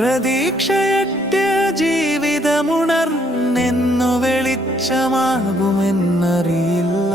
പ്രതീക്ഷയറ്റ ജീവിതമുണർന്നെന്നു വെളിച്ചമാകുമെന്നറിയില്ല.